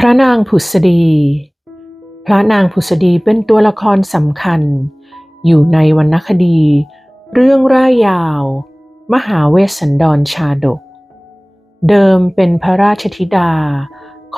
พระนางผุษดี พระนางผุษดีเป็นตัวละครสำคัญ อยู่ในวรรณคดี เรื่องร่ายยาว มหาเวสสันดรชาดก เดิมเป็นพระราชธิดา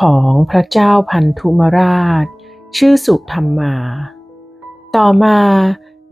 ของพระเจ้าพันธุมราช ชื่อสุธรรมา ต่อมา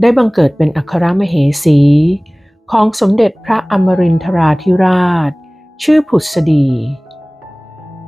ได้บังเกิดเป็นอัครมเหสี ของสมเด็จพระอมรินทราธิราช ชื่อผุษดี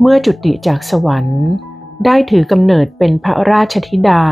เมื่อจุติจากสวรรค์ ได้ถือกำเนิดเป็นพระราชธิดา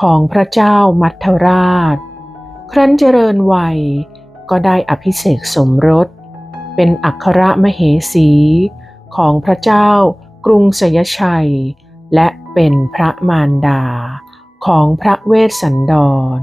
ของพระเจ้ามัทราช ครั้นเจริญวัยก็ได้อภิเษกสมรส เป็นอัครมเหสีของพระเจ้ากรุงสยชัย และเป็นพระมารดาของพระเวสสันดร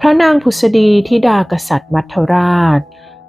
พระนางผุษดีธิดากษัตริย์มัทราช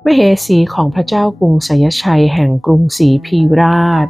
มเหสีของพระเจ้ากรุงสยชัยแห่งกรุงศรีพีราช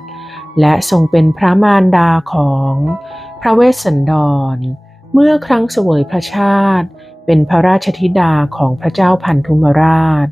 และทรงเป็นพระมารดาของพระเวสสันดร เมื่อครั้งเสวยพระชาติ เป็นพระราชธิดาของพระเจ้าพันธุมราช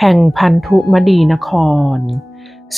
แห่งพันธุมดีนคร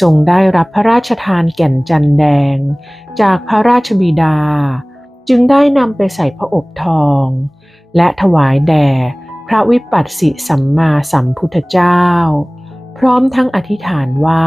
ทรงได้รับพระราชทานแก่นจันแดง จากพระราชบิดา จึงได้นำไปใส่พระอบทอง และถวายแด่ พระวิปัสสิสัมมาสัมพุทธเจ้า พร้อมทั้งอธิษฐานว่า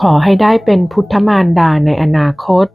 ขอให้ได้เป็นพุทธมารดาในอนาคต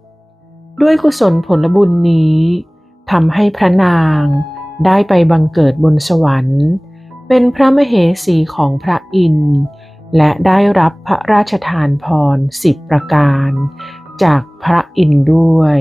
ด้วยกุศลผลบุญนี้ทำให้พระนางได้ไปบังเกิดบนสวรรค์ เป็นพระมเหสีของพระอินทร์และได้รับพระราชทานพรสิบประการ จากพระอินทร์ด้วย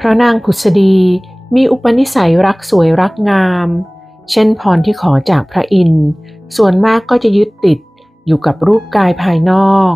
พระนางผุษดีมีอุปนิสัยรักสวยรักงาม เช่นพรที่ขอจากพระอินทร์ ส่วนมากก็จะยึดติดอยู่กับรูปกายภายนอก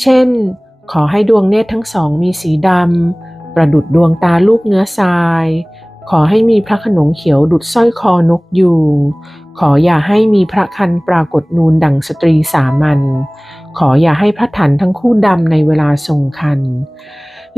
เช่น ขอให้ดวงเนตรทั้งสองมีสีดำ ประดุดดวงตาลูกเนื้อทราย ขอให้มีพระขนงเขียวดุดสร้อยคอนกยูง ขออย่าให้มีพระคันปรากฏนูนดังสตรีสามัญ ขออย่าให้พระถันทั้งคู่ดำในเวลาทรงคัน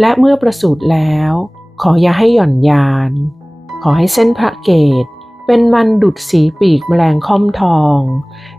และเมื่อประสูติแล้ว ขออย่าให้หย่อนยาน ขอให้เส้นพระเกศ เป็นมันดุดสีปีกแมลงค่อมทอง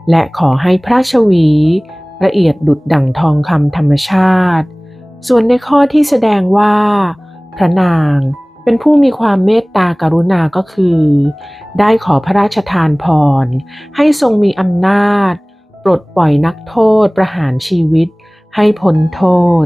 และขอให้พระชวีละเอียดดุดดั่งทองคำธรรมชาติ ส่วนในข้อที่แสดงว่า พระนางเป็นผู้มีความเมตตากรุณาก็คือ ได้ขอพระราชทานพร ให้ทรงมีอำนาจ ปลดปล่อยนักโทษประหารชีวิต ให้พ้นโทษ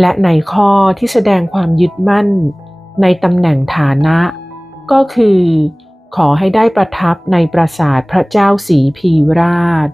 และในข้อที่แสดงความยึดมั่น ในตำแหน่งฐานะ ก็คือ ขอให้ได้ประทับในปราสาทพระเจ้าสีพีราช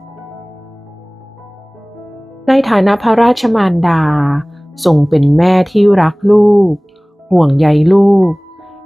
ในฐานะพระราชมารดาทรงเป็นแม่ที่รักลูก ห่วงใยลูก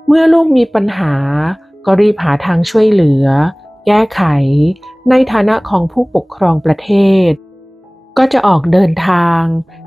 เมื่อลูกมีปัญหา ก็รีบหาทางช่วยเหลือ แก้ไข ในฐานะของผู้ปกครองประเทศ ก็จะออกเดินทาง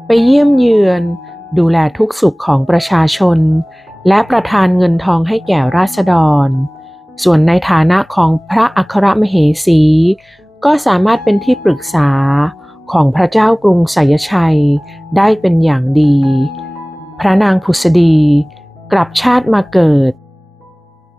ไปเยี่ยมเยือน ดูแลทุกสุขของประชาชน และประทานเงินทองให้แก่ราษฎร ส่วนในฐานะของพระอัครมเหสี ก็สามารถเป็นที่ปรึกษาของพระเจ้ากรุงสยชัยได้เป็นอย่างดี พระนางผุษดีกลับชาติมาเกิด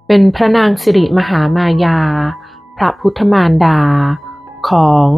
เป็นพระนางสิริมหามายา พระพุทธมารดา ของ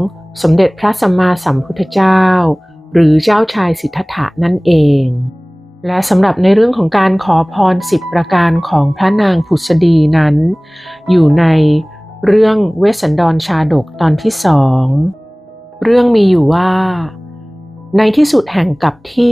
สมเด็จพระสัมมาสัมพุทธเจ้า หรือเจ้าชายสิทธัตถะนั่นเอง และสำหรับในเรื่องของการขอพรสิบประการของพระนางผุษดีนั้น อยู่ในเรื่องเวสสันดรชาดกตอนที่สองเรื่องมีอยู่ว่า ในที่สุดแห่งกับที่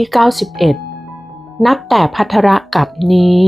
91 นับแต่พัทระกับนี้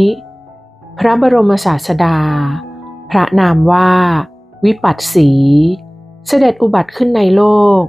พระบรมศาสดา พระนามว่า วิปัสสี เสด็จอุบัติขึ้นในโลก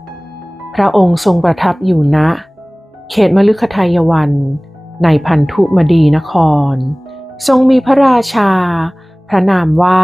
พระองค์ทรงประทับอยู่ณเขตมฤคทายวัน ในพันธุมดีนคร ทรงมีพระราชา พระนามว่า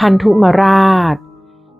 พันธุมราช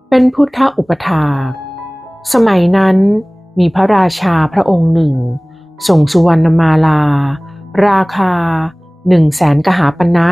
เป็นพุทธอุปถากสมัยนั้นมีพระราชาพระองค์หนึ่งส่งสุวรรณมาลา ราคาหนึ่งแสนกหาปณะ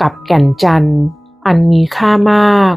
กับแก่นจันทร์ อันมีค่ามาก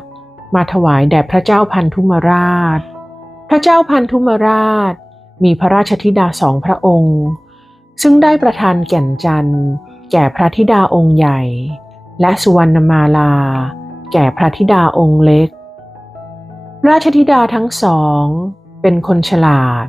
มาถวายแด่พระเจ้าพันธุมราช พระเจ้าพันธุมราช มีพระราชธิดาสองพระองค์ ซึ่งได้ประทานแก่นจันทร์แก่พระธิดาองค์ใหญ่ และสุวรรณมาลา แก่พระธิดาองค์เล็ก ราชธิดาทั้งสอง เป็นคนฉลาด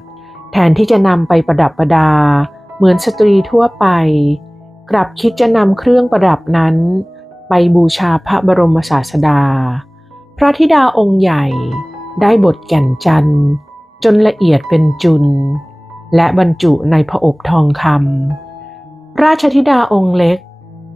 แทนที่จะนำไปประดับประดา เหมือนสตรีทั่วไป กลับคิดจะนำเครื่องประดับนั้น ไปบูชาพระบรมศาสดา พระธิดาองค์ใหญ่ได้บทแก่นจันทร์จนละเอียดเป็นจุน และบรรจุในพระอบทองคำราชธิดาองค์เล็ก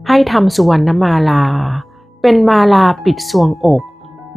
ให้ทำสุวรรณมาลา เป็นมาลาปิดสวงอก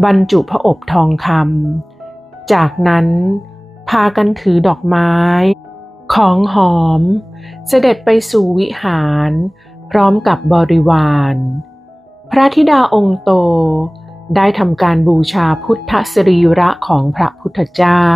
บรรจุพระอบทองคำจากนั้นพากันถือดอกไม้ ของหอม เสด็จไปสู่วิหาร พร้อมกับบริวาร พระธิดาองค์โตได้ทำการบูชาพุทธสรีระของพระพุทธเจ้า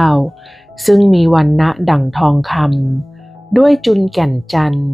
ซึ่งมีวันณะดั่งทองคำด้วยจุนแก่นจันทร์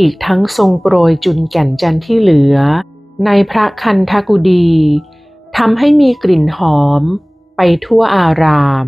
อีกทั้งทรงโปรยจุนแก่นจันทร์ที่เหลือ ในพระคันธกุดีทำให้มีกลิ่นหอมไปทั่วอาราม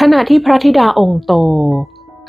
ขณะที่พระธิดาองค์โต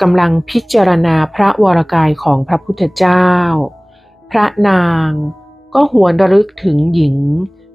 กำลังพิจารณาพระวรกายของพระพุทธเจ้า พระนางก็หวนระลึกถึงหญิง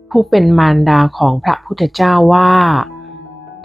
ผู้เป็นมารดาของพระพุทธเจ้าว่า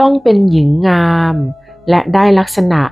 ต้องเป็นหญิงงาม และได้ลักษณะ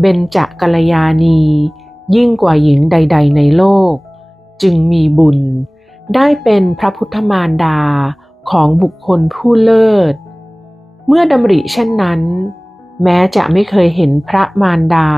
เบญจกัลยาณี ยิ่งกว่าหญิงใด ๆ ในโลก จึงมีบุญ ได้เป็นพระพุทธมารดาของบุคคลผู้เลิศ เมื่อดำริเช่นนั้น แม้จะไม่เคยเห็นพระมารดา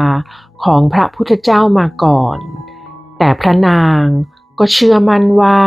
ของพระพุทธเจ้ามาก่อน แต่พระนางก็เชื่อมั่นว่า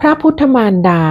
พระพุทธมารดา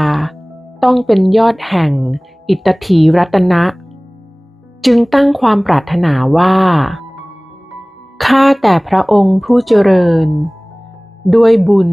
ต้องเป็นยอดแห่ง อิตถีรัตนะ จึงตั้งความปรารถนาว่า ข้าแต่พระองค์ผู้เจริญ ด้วยบุญ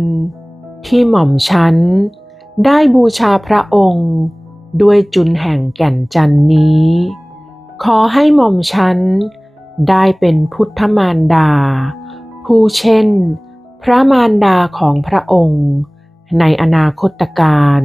ที่หม่อมฉันได้บูชาพระองค์ ด้วยจุนแห่งแก่นจันนี้ ขอให้หม่อมฉันได้เป็นพุทธมารดา ผู้เช่น พระมารดาของพระองค์ ในอนาคตการ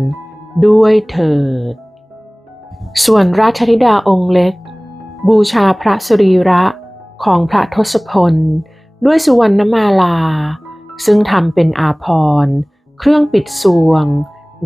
ด้วยเถิด ส่วนราชธิดาองค์เล็ก บูชาพระสรีระของพระทศพล ด้วยสุวรรณมาลา ซึ่งทำเป็นอาภรณ์เครื่องปิดสวง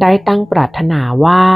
ได้ตั้งปรารถนาว่า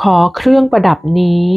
ขอเครื่องประดับนี้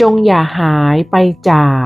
จงอย่าหายไปจาก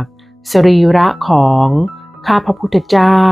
สรีระของข้าพระพุทธเจ้า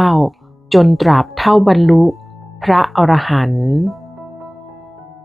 จนตราบเท่าบรรลุ พระอรหันต์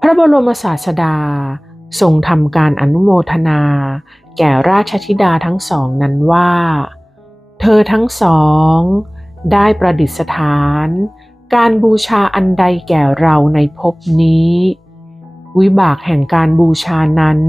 พระบรมศาสดา ทรงทำการอนุโมทนา แก่ราชธิดาทั้งสองนั้นว่า เธอทั้งสอง ได้ประดิษฐาน การบูชาอันใดแก่เราในภพนี้ วิบากแห่งการบูชานั้น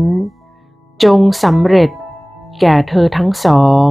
จงสำเร็จแก่เธอทั้งสอง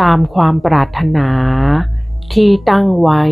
ตามความปรารถนาที่ตั้งไว้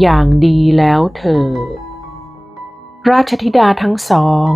อย่างดีแล้วเถิดราชธิดาทั้งสอง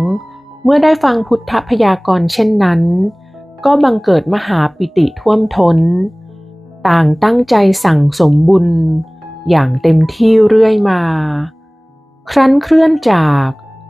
เมื่อได้ฟังพุทธพยากรณ์เช่นนั้น ก็บังเกิดมหาปิติท่วมทน้น ต่างตั้งใจสั่งสมบุญ อย่างเต็มที่เรื่อยมา ครั้นเคลื่อนจาก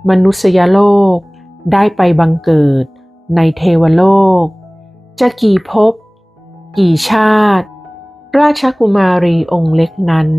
มนุษยโลกได้ไปบังเกิดในเทวโลก จะกี่ภพกี่ชาติ ราชกุมารีองค์เล็กนั้น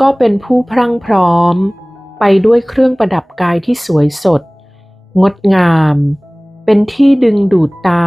ก็เป็นผู้พรั่งพร้อม ไปด้วยเครื่องประดับกายที่สวยสด งดงาม เป็นที่ดึงดูดตา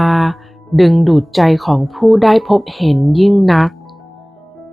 ดึงดูดใจของผู้ได้พบเห็นยิ่งนัก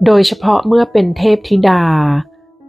โดยเฉพาะเมื่อเป็นเทพธิดา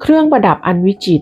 เครื่องประดับอันวิจิต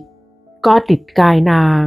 ก็ติดกายนาง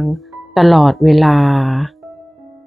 ตลอดเวลา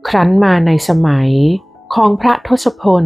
ครั้นมาในสมัยของพระทศพล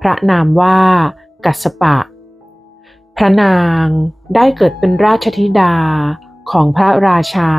พระนามว่ากัสปะ พระนางได้เกิดเป็นราชธิดาของพระราชา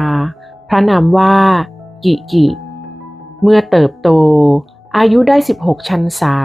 พระนามว่า กิกิ เมื่อเติบโต อายุได้ 16 ชันษา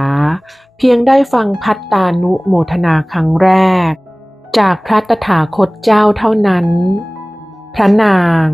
เพียงได้ฟังพัตตานุโมทนาครั้งแรก จากพระตถาคตเจ้าเท่านั้น พระนาง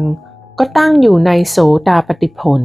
ก็ตั้งอยู่ในโสตาปฏิผล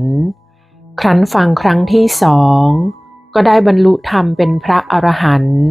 ครั้นฟังครั้งที่สอง ก็ได้บรรลุธรรมเป็นพระอรหันต์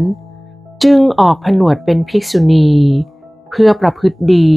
จึงออกผนวดเป็นภิกษุณี เพื่อประพฤติดี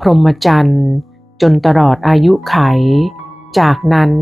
พรหมจรรย์ จนตลอดอายุไข จากนั้น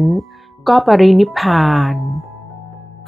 ก็ปรินิพาน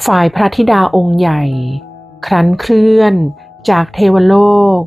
ฝ่ายพระธิดาองค์ใหญ่ ครั้นเคลื่อนจากเทวโลก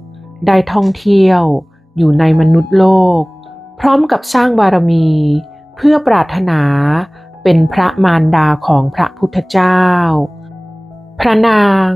ได้ท่องเที่ยวอยู่ในมนุษย์โลก พร้อมกับสร้างบารมีเพื่อปรารถนาเป็นพระมารดาของพระพุทธเจ้า พระนาง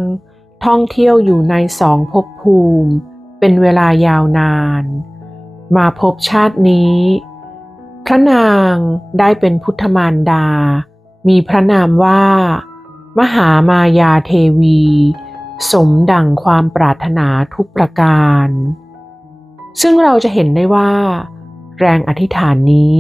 ท่องเที่ยวอยู่ในสองภพภูมิ เป็นเวลายาวนาน มาพบชาตินี้ พระนางได้เป็นพุทธมารดา มีพระนามว่า มหามายาเทวี สมดังความปรารถนาทุกประการ ซึ่งเราจะเห็นได้ว่า แรงอธิษฐานนี้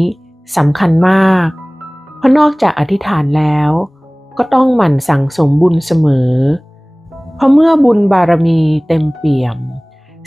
สำคัญมาก เพราะนอกจากอธิษฐานแล้ว ก็ต้องหมั่นสั่งสมบุญเสมอ เพราะเมื่อบุญบารมีเต็มเปี่ยม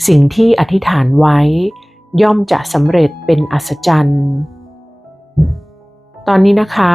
สิ่งที่อธิษฐานไว้ ย่อมจะสำเร็จเป็นอัศจรรย์ ตอนนี้นะคะ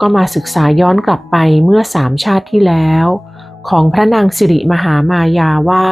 ก็มาศึกษาย้อนกลับไปเมื่อสามชาติที่แล้ว ของพระนางสิริมหามายาว่า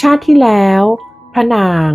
ชาติที่แล้ว พระนาง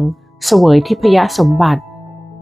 เสวยทิพยสมบัติ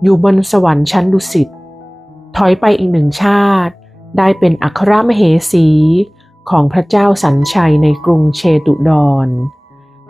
อยู่บนสวรรค์ชั้นดุสิตถอยไปอีกหนึ่งชาติ ได้เป็นอัครมเหสีของพระเจ้าสัญชัยในกรุงเชตุดร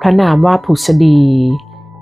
พระนามว่าผุสดี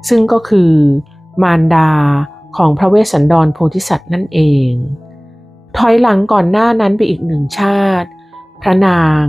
ซึ่งก็คือ มารดาของพระเวสสันดรโพธิสัตว์นั่นเอง ถอยหลังก่อนหน้านั้นไปอีกหนึ่งชาติ พระนาง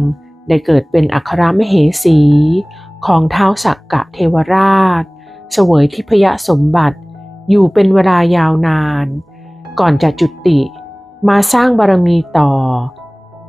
ได้เกิดเป็นอัครมเหสี ของเท้าสักกะเทวราช เสวยทิพยสมบัติ อยู่เป็นเวลายาวนาน ก่อนจะจุติมาสร้างบารมีต่อ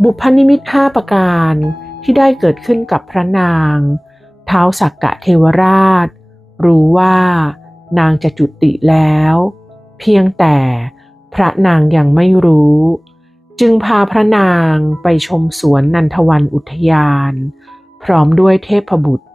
บุพนิมิตห้าประการที่ได้เกิดขึ้นกับพระนาง เท้าสักกะเทวราช รู้ว่านางจะจุติแล้ว เพียงแต่ พระนางยังไม่รู้ จึงพาพระนางไปชมสวนนันทวันอุทยาน พร้อมด้วยเทพบุตร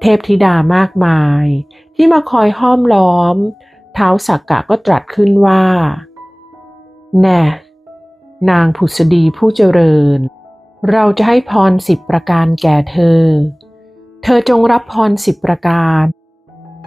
เทพธิดามากมาย ที่มาคอยห้อมล้อม เท้าสักกะก็ตรัสขึ้นว่า แน่ นางผุษดีผู้เจริญ เราจะให้พรสิบประการแก่เธอ เธอจงรับพรสิบประการ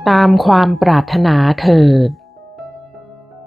ตามความปรารถนาเถิด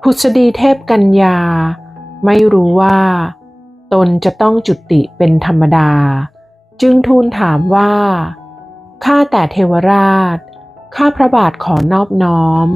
ผุษดีเทพกัญญา ไม่รู้ว่า ตนจะต้องจุติเป็นธรรมดา จึงทูลถามว่า ข้าแต่เทวราช ข้าพระบาทขอนอบน้อม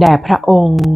แด่พระองค์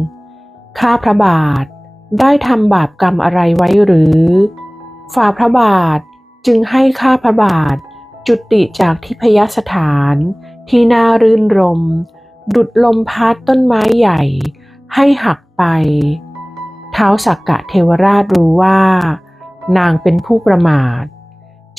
ข้าพระบาทได้ทำบาปกรรมอะไรไว้หรือ ฝ่าพระบาทจึงให้ข้าพระบาทจุติจากทิพยสถาน ที่น่ารื่นรม ดุดลมพัดต้นไม้ใหญ่ ให้หักไป เท้าสักกะเทวราชรู้ว่า นางเป็นผู้ประมาท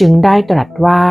จึงได้ตรัสว่า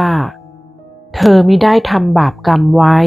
เธอมิได้ทำบาปกรรมไว้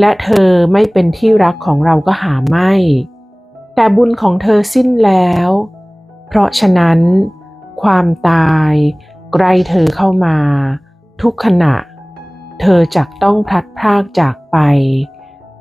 และเธอไม่เป็นที่รักของเราก็หาไม่ แต่บุญของเธอสิ้นแล้ว เพราะฉะนั้น ความตายใกล้เธอเข้ามา ทุกขณะ เธอจักต้องพลัดพรากจากไป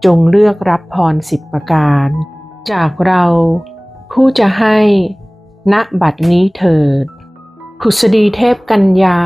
จงเลือกรับพรสิบประการ จากเราผู้จะให้ณบัดนี้เถิดผุษดีเทพกัญญา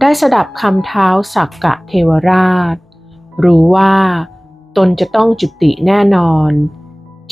ได้สดับคำเท้าสักกะเทวราช รู้ว่าตนจะต้องจุติแน่นอน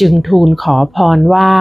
จึงทูลขอพรว่า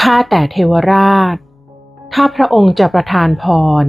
ข้าแต่เทวราช ถ้าพระองค์จะประทานพร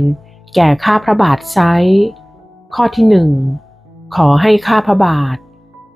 แก่ข้าพระบาทไซข้อที่หนึ่ง ขอให้ข้าพระบาท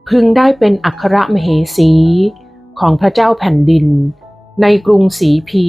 พึงได้เป็นอัครมเหสีของพระเจ้าแผ่นดิน ในกรุงศรีพี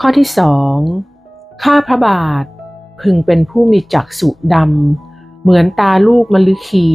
ข้อที่สองข้าพระบาท พึงเป็นผู้มีจักษุดำเหมือนตาลูกมฤคี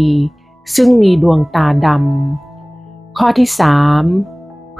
ซึ่งมีดวงตาดำข้อที่สาม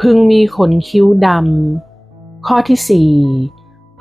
พึงมีขนคิ้วดำข้อที่สี่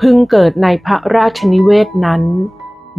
พึงเกิดในพระราชนิเวศนั้น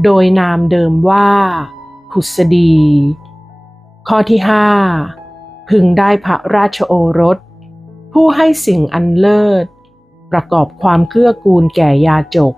โดยนามเดิมว่า ผุษดี ข้อที่ห้าพึงได้พระราชโอรส ผู้ให้สิ่งอันเลิศ ประกอบความเกื้อกูลแก่ยาจก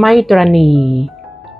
ไม่ตรณี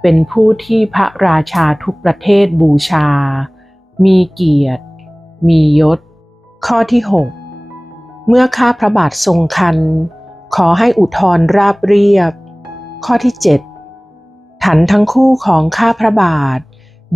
เป็นผู้ที่พระราชาทุกประเทศบูชา มีเกียรติ มียศ ข้อที่ 6 เมื่อข้าพระบาททรงคัน ขอให้อุทธรราบเรียบ ข้อที่ 7 ถันทั้งคู่ของข้าพระบาท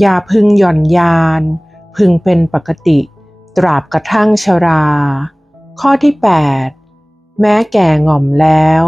อย่าพึงหย่อนยาน พึงเป็นปกติ ตราบกระทั่งชรา ข้อที่ 8 แม้แก่ง่อมแล้ว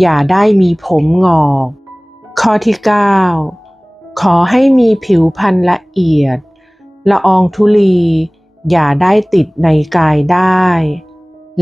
อย่าได้มีผมงอก ข้อที่ 9 ขอให้มีผิวพรรณละเอียด ละอองธุลี อย่าได้ติดในกายได้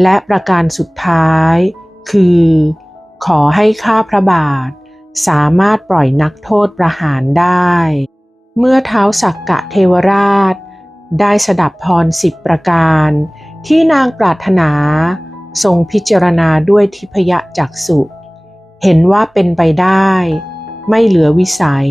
และประการสุดท้าย คือ ขอให้ข้าพระบาท สามารถปล่อยนักโทษประหารได้ เมื่อเท้าสักกะเทวราช ได้สดับพรสิบประการ ที่นางปรารถนาทรงพิจารณาด้วยทิพยจักษุเห็นว่าเป็นไปได้ ไม่เหลือวิสัย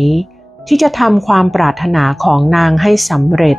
ที่จะทำความปรารถนาของนางให้สำเร็จ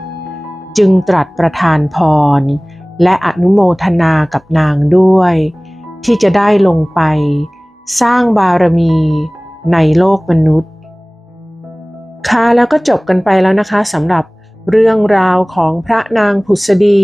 จึงตรัสประทานพร และอนุโมทนากับนางด้วย ที่จะได้ลงไป สร้างบารมีในโลกมนุษย์ ค่ะแล้วก็จบกันไปแล้วนะคะสำหรับเรื่องราวของพระนางผุษดี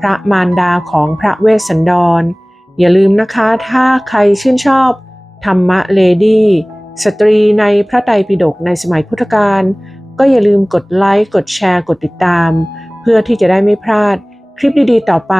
พระมารดาของพระเวสสันดร อย่าลืมนะคะถ้าใครชื่นชอบ ธรรมะเลดี้สตรีในพระไตรปิฎกในสมัยพุทธกาลก็อย่าลืมกดไลค์ กดแชร์ กดติดตาม เพื่อที่จะได้ไม่พลาดคลิปดีๆต่อไป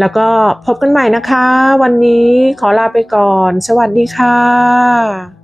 แล้วก็พบกันใหม่นะคะ วันนี้ขอลาไปก่อน สวัสดีค่ะ